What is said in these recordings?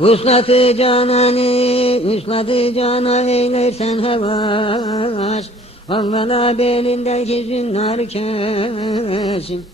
Uslatı cananı, uslatı cana eylersen hevaş. Allah'a belindeki zünnar kesin.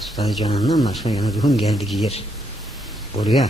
Uslatı canandan başka yana ruhum geldi yer. Oraya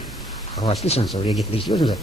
havaslıysan oraya gitmek istiyorsan da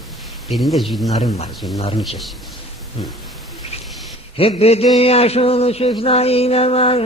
belinde zünnarın var, zünnarını kes. Hı. Hep dünya şulu süfla ile var.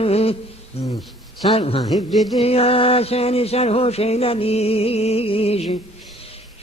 Hı. Sar, ha, hep bir dünya seni sarhoş eylemiş.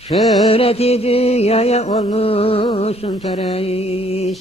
Şöhreti dünyaya olmuşsun tereis.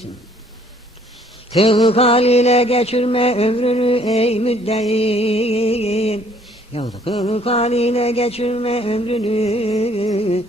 Kılık haliyle geçirme ömrünü ey müddin. Yahut kılık haliyle geçirme ömrünü.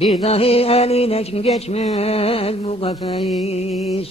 Bir dahi eline geçmez bu kafes.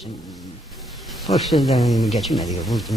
Hoş sözlerini geçmedi. Bu,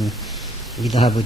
bir daha bu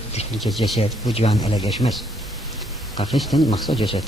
ceset, bu cihan ele geçmez. Kafesten maksat ceset.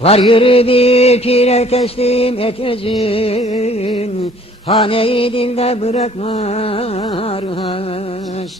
Var yürü bir pire teslim et özün, Haneyi dilde bırakma ruhas.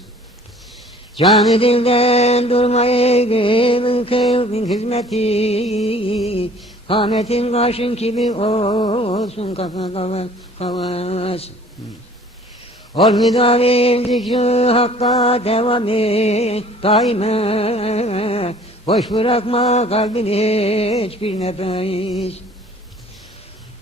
Canı dilden durmayı kıl, kıldın hizmeti, Hametin kaşın gibi olsun kafa kafa kavas. Ol müdavim zikri hakka devam et daime Boş bırakma kalbini hiçbir nefes.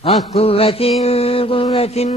Ah kuvvetin kuvvetin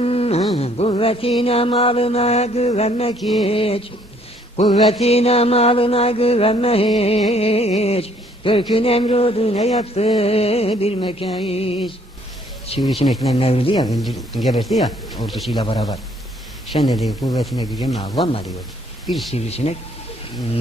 kuvvetine malına güvenmek hiç. Kuvvetine malına güvenme hiç. Türk'ün emrudu ne yaptı bir mekais Sivrisinekle mevludi ya, öldür, geberti ya ordusuyla beraber. Sen de diyor kuvvetine gücüne avlanma diyor. Bir sivrisinek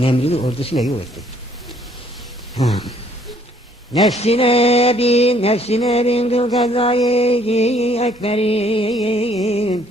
Nemrut'u ordusuyla yok etti. Nefsine bin, nefsine bin kıl kazayı ekberin.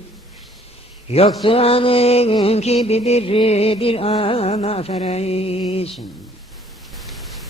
Yoksa anın gibi bir, bir ana fereisin.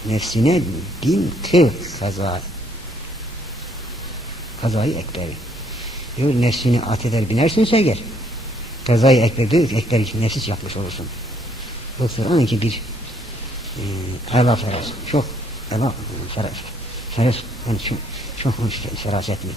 Nefsine bin kıl kazayı. Kazayı ekberi. Diyor nefsini at eder binersin. Kazayı ekber diyor ekber için nefis yapmış olursun. Yoksa onunki bir e, ela feras. Çok ela feras. Feras yani çok, çok hoş ferasetli.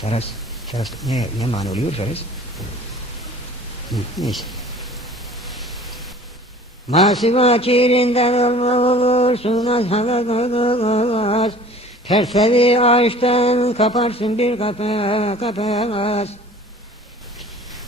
Feras, feras ne, ne mani oluyor feras? Hı, neyse. Masiva kirinden olursun az hava Tersevi ağaçtan kaparsın bir kapa kapaz.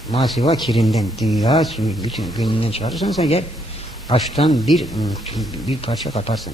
Masiva kirinden dünya bütün gönlünden çıkarırsan sen gel ağaçtan bir bir parça kaparsın.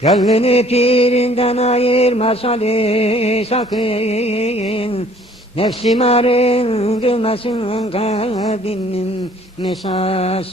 Gönlünü pirinden ayırma salih sakın. Nefsim arındırmasın kalbinin mesaj.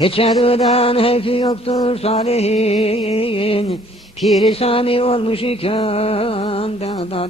Hiç adıdan hevfi yoktur salihin. Pir-i Sami olmuş iken da da